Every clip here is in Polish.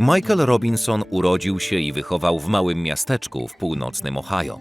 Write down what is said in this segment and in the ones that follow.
Michael Robinson urodził się i wychował w małym miasteczku w północnym Ohio.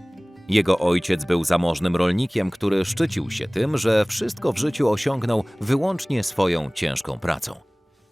Jego ojciec był zamożnym rolnikiem, który szczycił się tym, że wszystko w życiu osiągnął wyłącznie swoją ciężką pracą.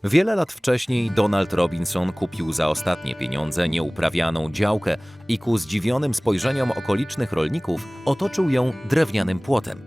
Wiele lat wcześniej Donald Robinson kupił za ostatnie pieniądze nieuprawianą działkę i ku zdziwionym spojrzeniom okolicznych rolników otoczył ją drewnianym płotem.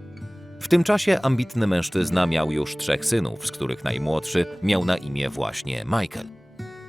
W tym czasie ambitny mężczyzna miał już trzech synów, z których najmłodszy miał na imię właśnie Michael.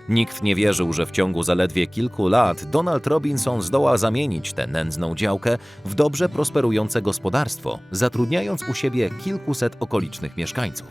Nikt nie wierzył, że w ciągu zaledwie kilku lat Donald Robinson zdoła zamienić tę nędzną działkę w dobrze prosperujące gospodarstwo, zatrudniając u siebie kilkuset okolicznych mieszkańców.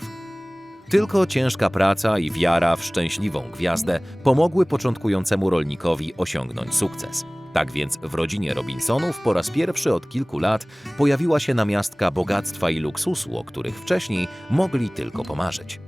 Tylko ciężka praca i wiara w szczęśliwą gwiazdę pomogły początkującemu rolnikowi osiągnąć sukces. Tak więc w rodzinie Robinsonów po raz pierwszy od kilku lat pojawiła się namiastka bogactwa i luksusu, o których wcześniej mogli tylko pomarzyć.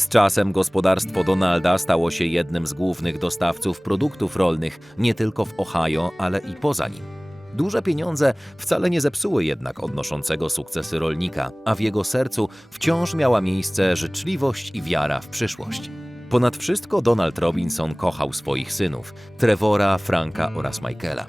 Z czasem gospodarstwo Donalda stało się jednym z głównych dostawców produktów rolnych nie tylko w Ohio, ale i poza nim. Duże pieniądze wcale nie zepsuły jednak odnoszącego sukcesy rolnika, a w jego sercu wciąż miała miejsce życzliwość i wiara w przyszłość. Ponad wszystko Donald Robinson kochał swoich synów Trevora, Franka oraz Michaela.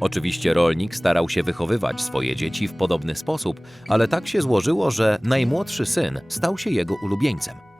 Oczywiście rolnik starał się wychowywać swoje dzieci w podobny sposób, ale tak się złożyło, że najmłodszy syn stał się jego ulubieńcem.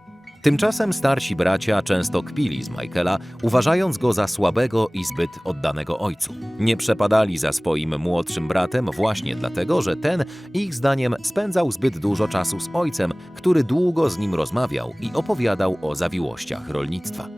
Tymczasem starsi bracia często kpili z Michaela, uważając go za słabego i zbyt oddanego ojcu. Nie przepadali za swoim młodszym bratem właśnie dlatego, że ten, ich zdaniem, spędzał zbyt dużo czasu z ojcem, który długo z nim rozmawiał i opowiadał o zawiłościach rolnictwa.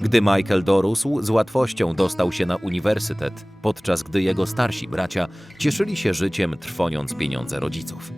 Gdy Michael dorósł, z łatwością dostał się na uniwersytet, podczas gdy jego starsi bracia cieszyli się życiem, trwoniąc pieniądze rodziców.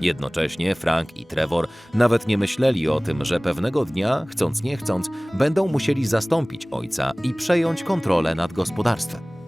Jednocześnie Frank i Trevor nawet nie myśleli o tym, że pewnego dnia, chcąc nie chcąc, będą musieli zastąpić ojca i przejąć kontrolę nad gospodarstwem.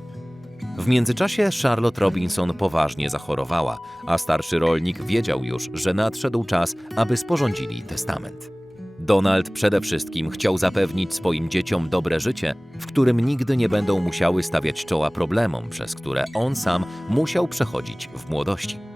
W międzyczasie Charlotte Robinson poważnie zachorowała, a starszy rolnik wiedział już, że nadszedł czas, aby sporządzili testament. Donald przede wszystkim chciał zapewnić swoim dzieciom dobre życie, w którym nigdy nie będą musiały stawiać czoła problemom, przez które on sam musiał przechodzić w młodości.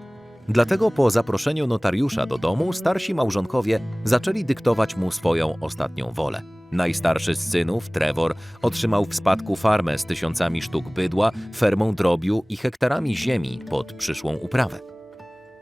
Dlatego po zaproszeniu notariusza do domu starsi małżonkowie zaczęli dyktować mu swoją ostatnią wolę. Najstarszy z synów, Trevor, otrzymał w spadku farmę z tysiącami sztuk bydła, fermą drobiu i hektarami ziemi pod przyszłą uprawę.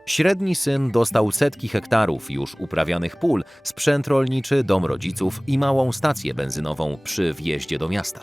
Średni syn dostał setki hektarów już uprawianych pól, sprzęt rolniczy, dom rodziców i małą stację benzynową przy wjeździe do miasta.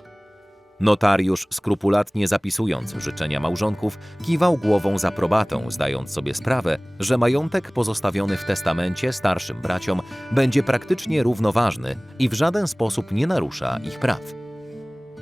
Notariusz, skrupulatnie zapisując życzenia małżonków, kiwał głową z aprobatą, zdając sobie sprawę, że majątek pozostawiony w testamencie starszym braciom będzie praktycznie równoważny i w żaden sposób nie narusza ich praw.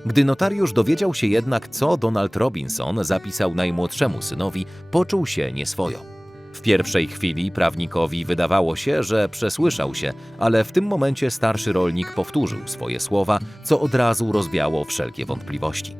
Gdy notariusz dowiedział się jednak, co Donald Robinson zapisał najmłodszemu synowi, poczuł się nieswojo. W pierwszej chwili prawnikowi wydawało się, że przesłyszał się, ale w tym momencie starszy rolnik powtórzył swoje słowa, co od razu rozwiało wszelkie wątpliwości.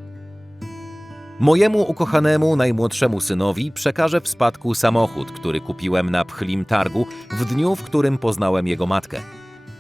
Mojemu ukochanemu najmłodszemu synowi przekażę w spadku samochód, który kupiłem na pchlim targu w dniu, w którym poznałem jego matkę.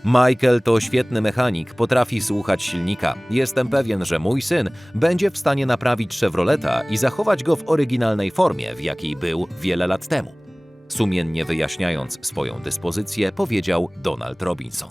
Michael to świetny mechanik, potrafi słuchać silnika. Jestem pewien, że mój syn będzie w stanie naprawić Chevroleta i zachować go w oryginalnej formie, w jakiej był wiele lat temu. Sumiennie wyjaśniając swoją dyspozycję, powiedział Donald Robinson.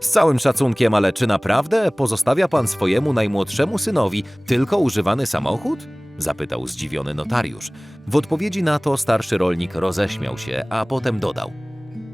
Z całym szacunkiem, ale czy naprawdę pozostawia pan swojemu najmłodszemu synowi tylko używany samochód? zapytał zdziwiony notariusz. W odpowiedzi na to starszy rolnik roześmiał się, a potem dodał: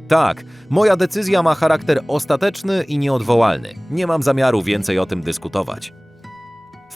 Tak, moja decyzja ma charakter ostateczny i nieodwołalny. Nie mam zamiaru więcej o tym dyskutować.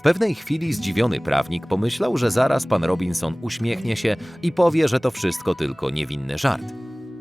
W pewnej chwili zdziwiony prawnik pomyślał, że zaraz pan Robinson uśmiechnie się i powie, że to wszystko tylko niewinny żart.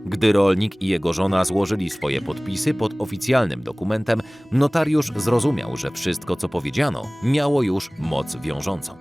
Gdy rolnik i jego żona złożyli swoje podpisy pod oficjalnym dokumentem, notariusz zrozumiał, że wszystko, co powiedziano, miało już moc wiążącą.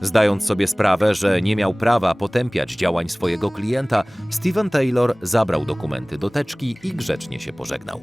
Zdając sobie sprawę, że nie miał prawa potępiać działań swojego klienta, Steven Taylor zabrał dokumenty do teczki i grzecznie się pożegnał.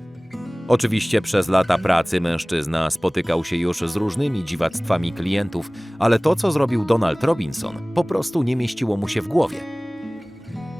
Oczywiście przez lata pracy mężczyzna spotykał się już z różnymi dziwactwami klientów, ale to, co zrobił Donald Robinson, po prostu nie mieściło mu się w głowie.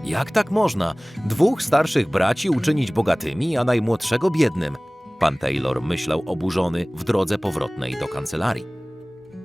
Jak tak można? Dwóch starszych braci uczynić bogatymi, a najmłodszego biednym? Pan Taylor myślał oburzony w drodze powrotnej do kancelarii.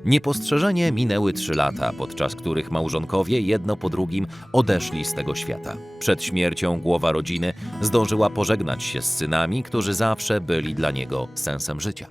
Niepostrzeżenie minęły trzy lata, podczas których małżonkowie jedno po drugim odeszli z tego świata. Przed śmiercią głowa rodziny zdążyła pożegnać się z synami, którzy zawsze byli dla niego sensem życia.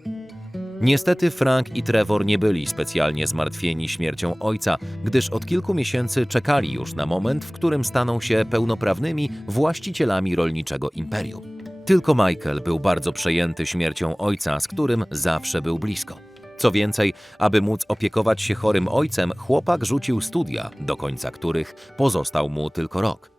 Niestety Frank i Trevor nie byli specjalnie zmartwieni śmiercią ojca, gdyż od kilku miesięcy czekali już na moment, w którym staną się pełnoprawnymi właścicielami rolniczego imperium. Tylko Michael był bardzo przejęty śmiercią ojca, z którym zawsze był blisko. Co więcej, aby móc opiekować się chorym ojcem, chłopak rzucił studia, do końca których pozostał mu tylko rok.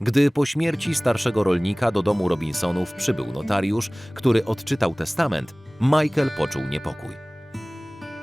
Gdy po śmierci starszego rolnika do domu Robinsonów przybył notariusz, który odczytał testament, Michael poczuł niepokój.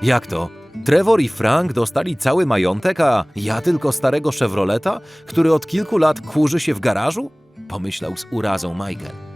Jak to? Trevor i Frank dostali cały majątek, a ja tylko starego Chevroleta, który od kilku lat kurzy się w garażu? Pomyślał z urazą Michael.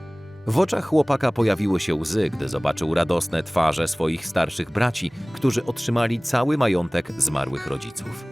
W oczach chłopaka pojawiły się łzy, gdy zobaczył radosne twarze swoich starszych braci, którzy otrzymali cały majątek zmarłych rodziców.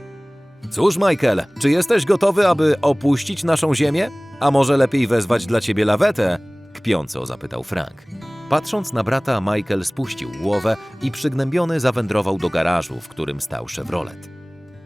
Cóż, Michael, czy jesteś gotowy, aby opuścić naszą ziemię? A może lepiej wezwać dla ciebie lawetę? Kpiąco zapytał Frank. Patrząc na brata, Michael spuścił głowę i przygnębiony zawędrował do garażu, w którym stał Chevrolet.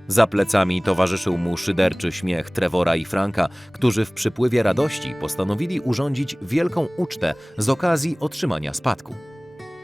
Za plecami towarzyszył mu szyderczy śmiech Trevora i Franka, którzy w przypływie radości postanowili urządzić wielką ucztę z okazji otrzymania spadku.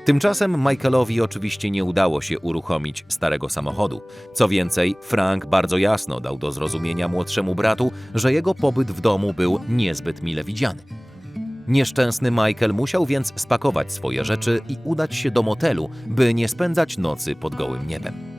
Tymczasem Michaelowi oczywiście nie udało się uruchomić starego samochodu. Co więcej, Frank bardzo jasno dał do zrozumienia młodszemu bratu, że jego pobyt w domu był niezbyt mile widziany. Nieszczęsny Michael musiał więc spakować swoje rzeczy i udać się do motelu, by nie spędzać nocy pod gołym niebem.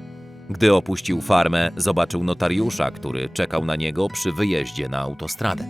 Gdy opuścił farmę, zobaczył notariusza, który czekał na niego przy wyjeździe na autostradę.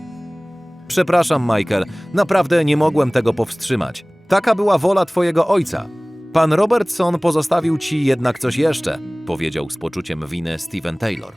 Przepraszam, Michael, naprawdę nie mogłem tego powstrzymać. Taka była wola twojego ojca. Pan Robertson pozostawił ci jednak coś jeszcze, powiedział z poczuciem winy Steven Taylor.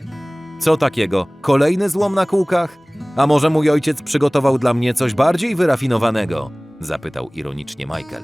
Co takiego? Kolejny złom na kółkach? A może mój ojciec przygotował dla mnie coś bardziej wyrafinowanego? zapytał ironicznie Michael.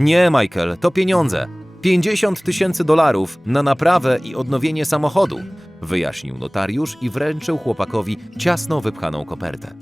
Nie, Michael, to pieniądze. 50 tysięcy dolarów na naprawę i odnowienie samochodu, wyjaśnił notariusz i wręczył chłopakowi ciasno wypchaną kopertę.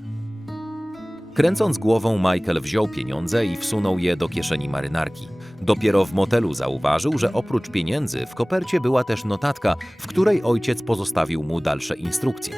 Kręcąc głową, Michael wziął pieniądze i wsunął je do kieszeni marynarki. Dopiero w motelu zauważył, że oprócz pieniędzy w kopercie była też notatka, w której ojciec pozostawił mu dalsze instrukcje.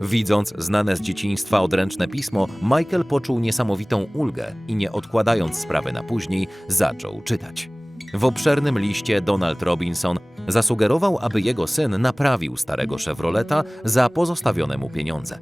Widząc znane z dzieciństwa odręczne pismo, Michael poczuł niesamowitą ulgę i nie odkładając sprawy na później, zaczął czytać. W obszernym liście Donald Robinson zasugerował, aby jego syn naprawił starego Chevroleta za pozostawione mu pieniądze.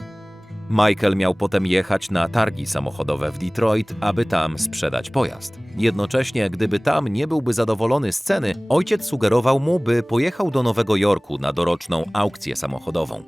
Michael miał potem jechać na targi samochodowe w Detroit, aby tam sprzedać pojazd. Jednocześnie, gdyby tam nie byłby zadowolony z ceny, ojciec sugerował mu, by pojechał do Nowego Jorku na doroczną aukcję samochodową.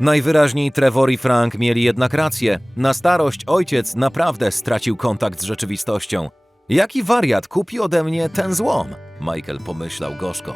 Najwyraźniej Trevor i Frank mieli jednak rację. Na starość ojciec naprawdę stracił kontakt z rzeczywistością. Jaki wariat kupi ode mnie ten złom? Michael pomyślał gorzko.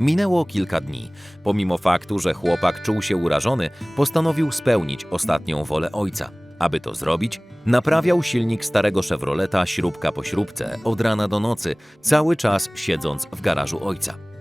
Minęło kilka dni. Pomimo faktu, że chłopak czuł się urażony, postanowił spełnić ostatnią wolę ojca. Aby to zrobić, naprawiał silnik starego Chevroleta śrubka po śrubce od rana do nocy, cały czas siedząc w garażu ojca.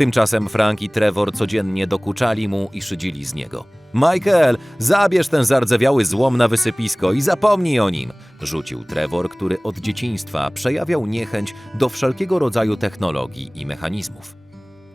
Tymczasem Frank i Trevor codziennie dokuczali mu i szydzili z niego. Michael, zabierz ten zardzewiały złom na wysypisko i zapomnij o nim, rzucił Trevor, który od dzieciństwa przejawiał niechęć do wszelkiego rodzaju technologii i mechanizmów.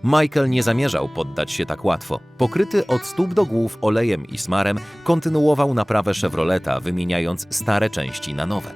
Michael nie zamierzał poddać się tak łatwo. Pokryty od stóp do głów olejem i smarem, kontynuował naprawę Chevroleta, wymieniając stare części na nowe.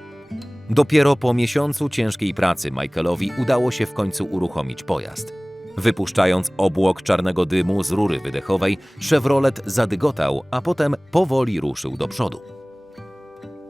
Dopiero po miesiącu ciężkiej pracy Michaelowi udało się w końcu uruchomić pojazd. Wypuszczając obłok czarnego dymu z rury wydechowej, Chevrolet zadygotał, a potem powoli ruszył do przodu.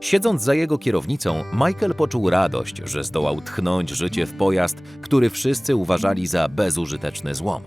Siedząc za jego kierownicą, Michael poczuł radość, że zdołał tchnąć życie w pojazd, który wszyscy uważali za bezużyteczny złom.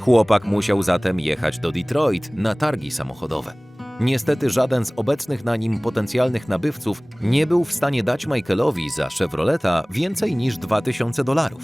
Chłopak musiał zatem jechać do Detroit na targi samochodowe. Niestety żaden z obecnych na nim potencjalnych nabywców nie był w stanie dać Michaelowi za Chevroleta więcej niż 2000 dolarów.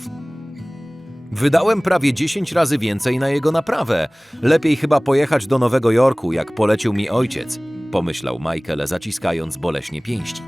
Wydałem prawie 10 razy więcej na jego naprawę. Lepiej chyba pojechać do Nowego Jorku, jak polecił mi ojciec, pomyślał Michael, zaciskając boleśnie pięści.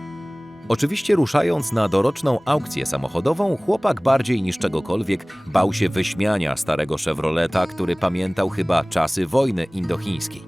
Oczywiście ruszając na doroczną aukcję samochodową, chłopak bardziej niż czegokolwiek bał się wyśmiania starego Chevroleta, który pamiętał chyba czasy wojny indochińskiej.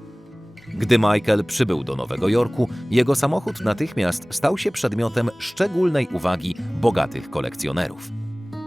Gdy Michael przybył do Nowego Jorku, jego samochód natychmiast stał się przedmiotem szczególnej uwagi bogatych kolekcjonerów.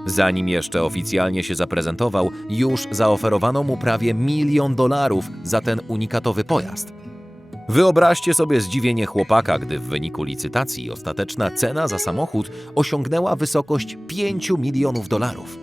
Zanim jeszcze oficjalnie się zaprezentował, już zaoferowano mu prawie milion dolarów za ten unikatowy pojazd. Wyobraźcie sobie zdziwienie chłopaka, gdy w wyniku licytacji ostateczna cena za samochód osiągnęła wysokość 5 milionów dolarów.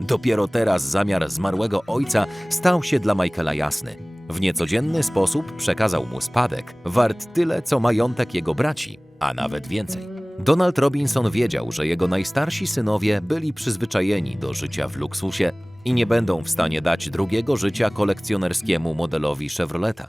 Dopiero teraz zamiar zmarłego ojca stał się dla Michaela jasny. W niecodzienny sposób przekazał mu spadek, wart tyle co majątek jego braci, a nawet więcej. Donald Robinson wiedział, że jego najstarsi synowie byli przyzwyczajeni do życia w luksusie i nie będą w stanie dać drugiego życia kolekcjonerskiemu modelowi Chevroleta.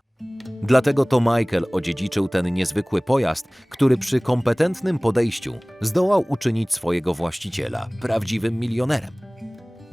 Dlatego to Michael odziedziczył ten niezwykły pojazd, który przy kompetentnym podejściu zdołał uczynić swojego właściciela prawdziwym milionerem.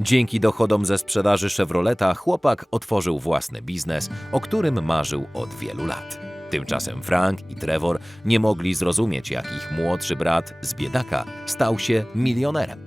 Dzięki dochodom ze sprzedaży Chevroleta chłopak otworzył własny biznes, o którym marzył od wielu lat. Tymczasem Frank i Trevor nie mogli zrozumieć, jak ich młodszy brat z biedaka stał się milionerem.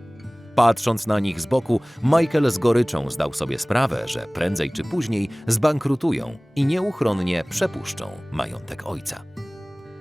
Patrząc na nich z boku, Michael z goryczą zdał sobie sprawę, że prędzej czy później zbankrutują i nieuchronnie przepuszczą majątek ojca.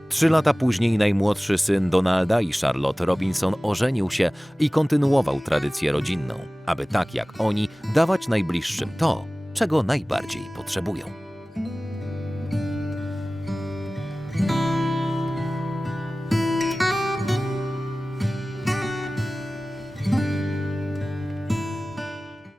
Trzy lata później najmłodszy syn Donalda i Charlotte Robinson ożenił się i kontynuował tradycję rodzinną, aby tak jak oni dawać najbliższym to, czego najbardziej potrzebują.